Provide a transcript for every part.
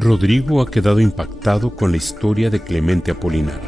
Rodrigo ha quedado impactado con la historia de Clemente Apolinar,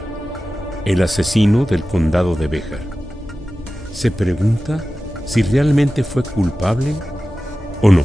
el asesino del condado de Béjar. Se pregunta si realmente fue culpable o no.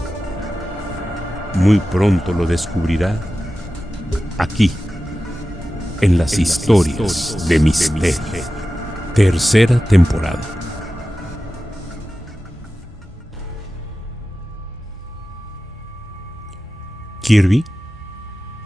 Muy pronto lo descubrirá aquí, en las, historias, de misterio. Tercera temporada. Kirby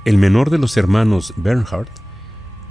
el menor de los hermanos Bernhard,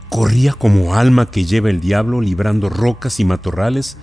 corría como alma que lleva el diablo librando rocas y matorrales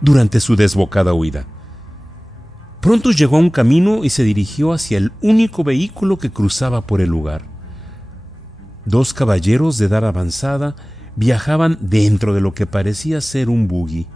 durante su desbocada huida. Pronto llegó a un camino y se dirigió hacia el único vehículo que cruzaba por el lugar. Dos caballeros de edad avanzada viajaban dentro de lo que parecía ser un buggy.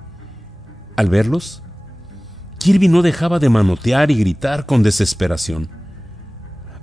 Al verlos, Kirby no dejaba de manotear y gritar con desesperación.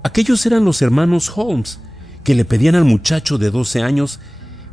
Aquellos eran los hermanos Holmes, que le pedían al muchacho de 12 años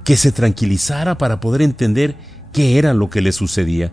que se tranquilizara para poder entender qué era lo que le sucedía.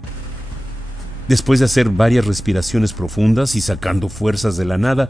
Después de hacer varias respiraciones profundas y sacando fuerzas de la nada,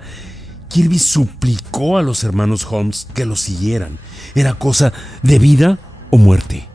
Kirby suplicó a los hermanos Holmes que lo siguieran. Era cosa de vida o muerte.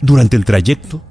Durante el trayecto,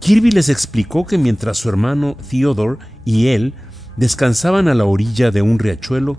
Kirby les explicó que mientras su hermano Theodore y él descansaban a la orilla de un riachuelo,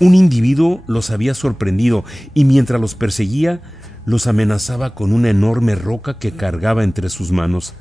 un individuo los había sorprendido y mientras los perseguía, los amenazaba con una enorme roca que cargaba entre sus manos.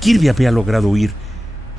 Kirby había logrado huir,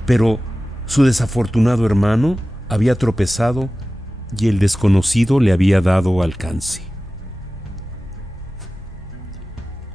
pero su desafortunado hermano había tropezado y el desconocido le había dado alcance.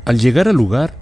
Al llegar al lugar,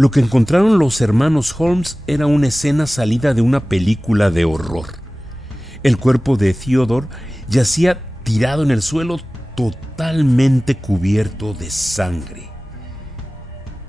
lo que encontraron los hermanos Holmes era una escena salida de una película de horror. El cuerpo de Theodore yacía tirado en el suelo totalmente cubierto de sangre.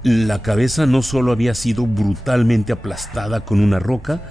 La cabeza no solo había sido brutalmente aplastada con una roca,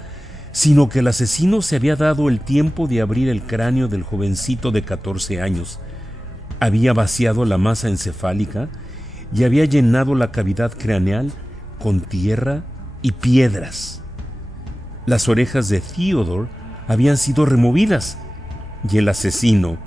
sino que el asesino se había dado el tiempo de abrir el cráneo del jovencito de 14 años. Había vaciado la masa encefálica y había llenado la cavidad craneal con tierra y piedras. Las orejas de Theodore habían sido removidas y el asesino,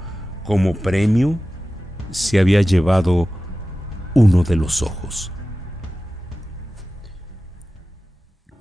como premio, se había llevado uno de los ojos.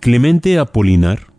Clemente Apolinar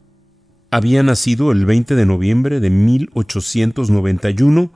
había nacido el 20 de noviembre de 1891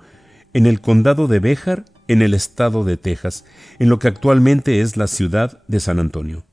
en el condado de Béjar, en el estado de Texas, en lo que actualmente es la ciudad de San Antonio.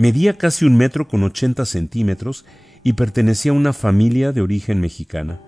Medía casi un metro con 80 centímetros y pertenecía a una familia de origen mexicana.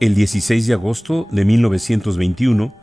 El 16 de agosto de 1921,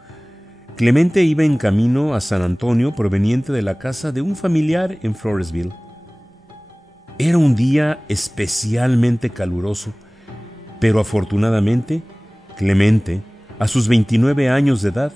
Clemente iba en camino a San Antonio proveniente de la casa de un familiar en Floresville. Era un día especialmente caluroso, pero afortunadamente, Clemente, a sus 29 años de edad,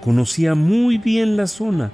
conocía muy bien la zona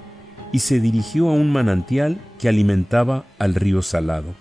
y se dirigió a un manantial que alimentaba al río Salado.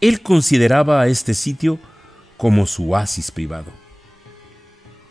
Él consideraba a este sitio como su oasis privado.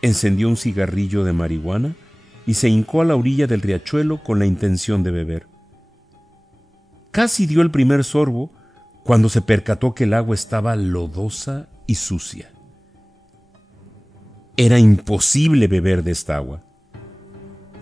Encendió un cigarrillo de marihuana y se hincó a la orilla del riachuelo con la intención de beber. Casi dio el primer sorbo cuando se percató que el agua estaba lodosa y sucia. Era imposible beber de esta agua.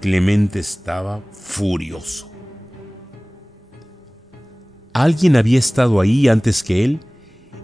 Clemente estaba furioso. Alguien había estado ahí antes que él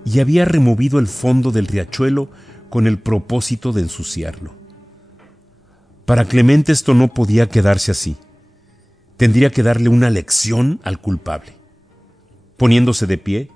y había removido el fondo del riachuelo con el propósito de ensuciarlo. Para Clemente esto no podía quedarse así. Tendría que darle una lección al culpable. Poniéndose de pie,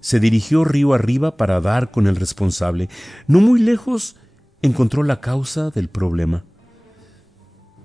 se dirigió río arriba para dar con el responsable. No muy lejos encontró la causa del problema.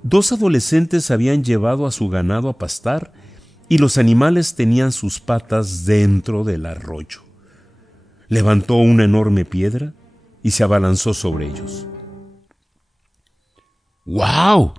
Dos adolescentes habían llevado a su ganado a pastar y los animales tenían sus patas dentro del arroyo. Levantó una enorme piedra y se abalanzó sobre ellos. ¡Guau!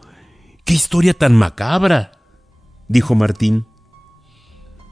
¡Qué historia tan macabra! dijo Martín.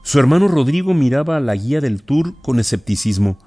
Su hermano Rodrigo miraba a la guía del tour con escepticismo.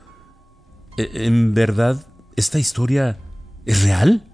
¿E-, ¿En verdad esta historia es real?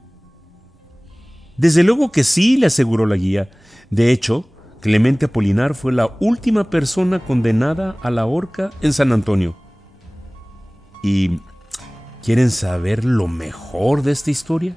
Desde luego que sí, le aseguró la guía. De hecho, Clemente Apolinar fue la última persona condenada a la horca en San Antonio. ¿Y ¿Quieren saber lo mejor de esta historia?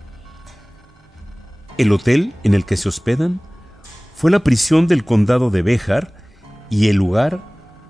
El hotel en el que se hospedan fue la prisión del condado de Béjar y el lugar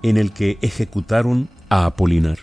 en el que ejecutaron a Apolinar.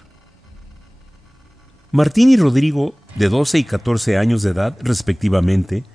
Martín y Rodrigo, de 12 y 14 años de edad respectivamente,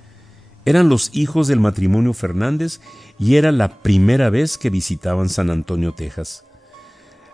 eran los hijos del matrimonio Fernández y era la primera vez que visitaban San Antonio, Texas.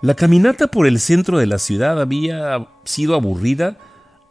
La caminata por el centro de la ciudad había sido aburrida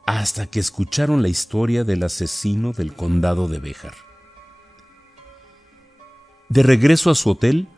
hasta que escucharon la historia del asesino del condado de Béjar. De regreso a su hotel,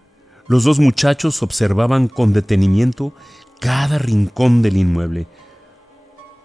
los dos muchachos observaban con detenimiento cada rincón del inmueble.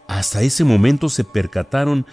Hasta ese momento se percataron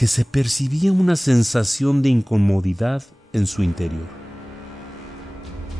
que se percibía una sensación de incomodidad en su interior.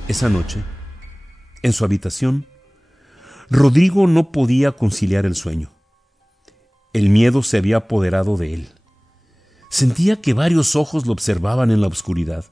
Esa noche, en su habitación, Rodrigo no podía conciliar el sueño. El miedo se había apoderado de él. Sentía que varios ojos lo observaban en la oscuridad,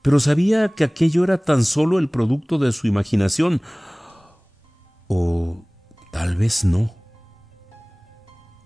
pero sabía que aquello era tan solo el producto de su imaginación, o tal vez no.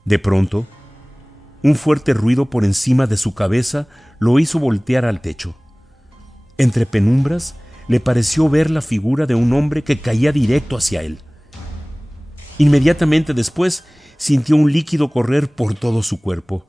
De pronto, un fuerte ruido por encima de su cabeza lo hizo voltear al techo. Entre penumbras, le pareció ver la figura de un hombre que caía directo hacia él. Inmediatamente después sintió un líquido correr por todo su cuerpo.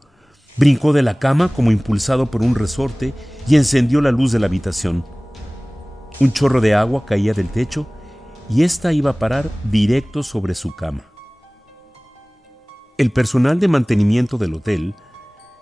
Brincó de la cama como impulsado por un resorte y encendió la luz de la habitación. Un chorro de agua caía del techo y ésta iba a parar directo sobre su cama. El personal de mantenimiento del hotel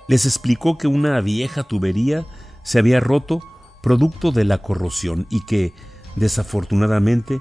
les explicó que una vieja tubería se había roto producto de la corrosión y que, desafortunadamente,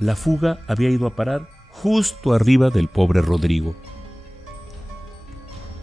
la fuga había ido a parar justo arriba del pobre Rodrigo.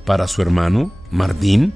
Para su hermano, Martín,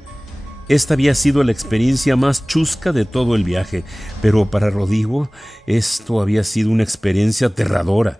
esta había sido la experiencia más chusca de todo el viaje, pero para Rodrigo esto había sido una experiencia aterradora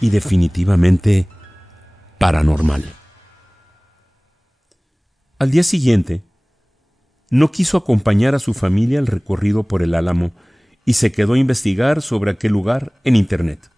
y definitivamente paranormal. Al día siguiente, no quiso acompañar a su familia al recorrido por el Álamo y se quedó a investigar sobre aquel lugar en Internet.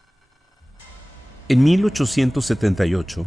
En 1878,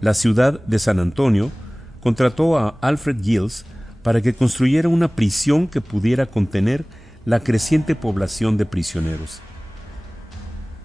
la ciudad de San Antonio contrató a Alfred Gills para que construyera una prisión que pudiera contener la creciente población de prisioneros.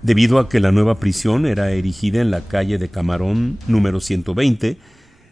Debido a que la nueva prisión era erigida en la calle de Camarón número 120,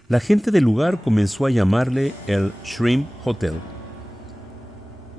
la gente del lugar comenzó a llamarle el Shrimp Hotel.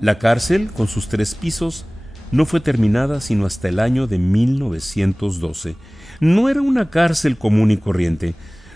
La cárcel, con sus tres pisos, no fue terminada sino hasta el año de 1912. No era una cárcel común y corriente.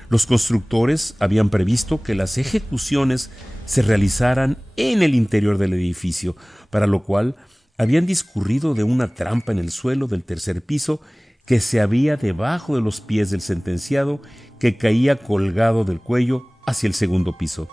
Los constructores habían previsto que las ejecuciones se realizaran en el interior del edificio, para lo cual habían discurrido de una trampa en el suelo del tercer piso que se había debajo de los pies del sentenciado que caía colgado del cuello hacia el segundo piso.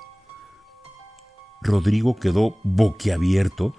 Rodrigo quedó boquiabierto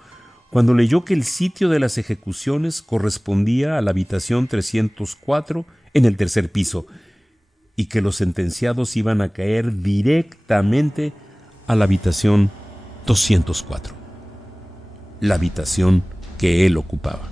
cuando leyó que el sitio de las ejecuciones correspondía a la habitación 304 en el tercer piso y que los sentenciados iban a caer directamente a la habitación 204, la habitación que él ocupaba.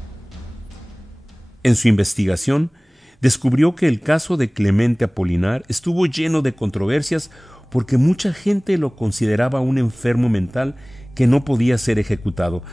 En su investigación, descubrió que el caso de Clemente Apolinar estuvo lleno de controversias porque mucha gente lo consideraba un enfermo mental que no podía ser ejecutado,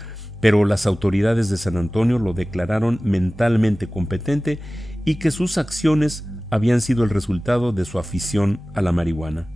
pero las autoridades de San Antonio lo declararon mentalmente competente y que sus acciones habían sido el resultado de su afición a la marihuana.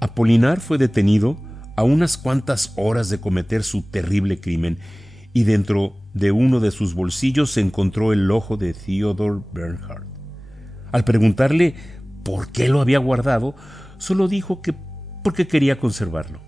Apolinar fue detenido a unas cuantas horas de cometer su terrible crimen y dentro de uno de sus bolsillos se encontró el ojo de Theodore Bernhardt. Al preguntarle por qué lo había guardado, solo dijo que porque quería conservarlo.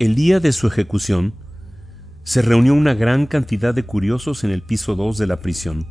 El día de su ejecución, se reunió una gran cantidad de curiosos en el piso 2 de la prisión.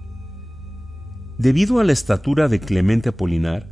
Debido a la estatura de Clemente Apolinar,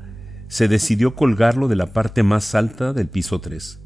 se decidió colgarlo de la parte más alta del piso 3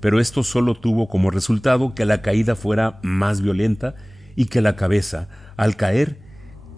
pero esto solo tuvo como resultado que la caída fuera más violenta y que la cabeza, al caer,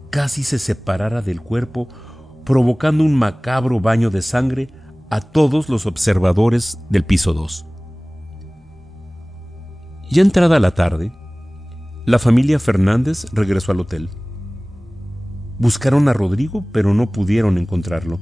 casi se separara del cuerpo, provocando un macabro baño de sangre a todos los observadores del piso 2. Ya entrada la tarde, la familia Fernández regresó al hotel. Buscaron a Rodrigo, pero no pudieron encontrarlo.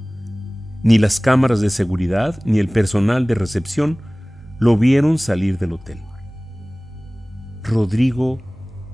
Ni las cámaras de seguridad ni el personal de recepción lo vieron salir del hotel. Rodrigo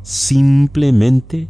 simplemente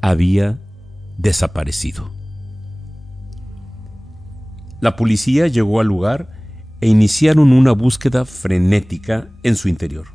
había desaparecido. La policía llegó al lugar e iniciaron una búsqueda frenética en su interior.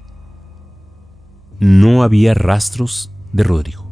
No había rastros de Rodrigo.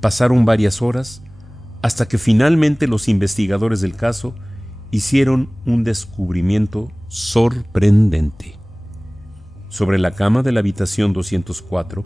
Pasaron varias horas hasta que finalmente los investigadores del caso hicieron un descubrimiento sorprendente. Sobre la cama de la habitación 204,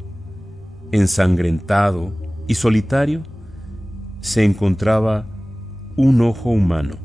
ensangrentado y solitario, se encontraba un ojo humano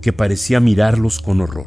que parecía mirarlos con horror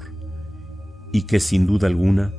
y que sin duda alguna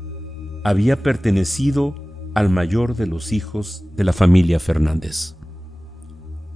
había pertenecido al mayor de los hijos de la familia Fernández,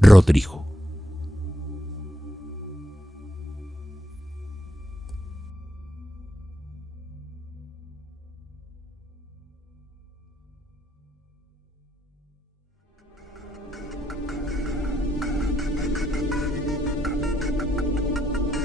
Rodrigo.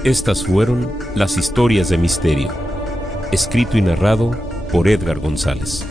Estas fueron las historias de misterio, escrito y narrado por Edgar González.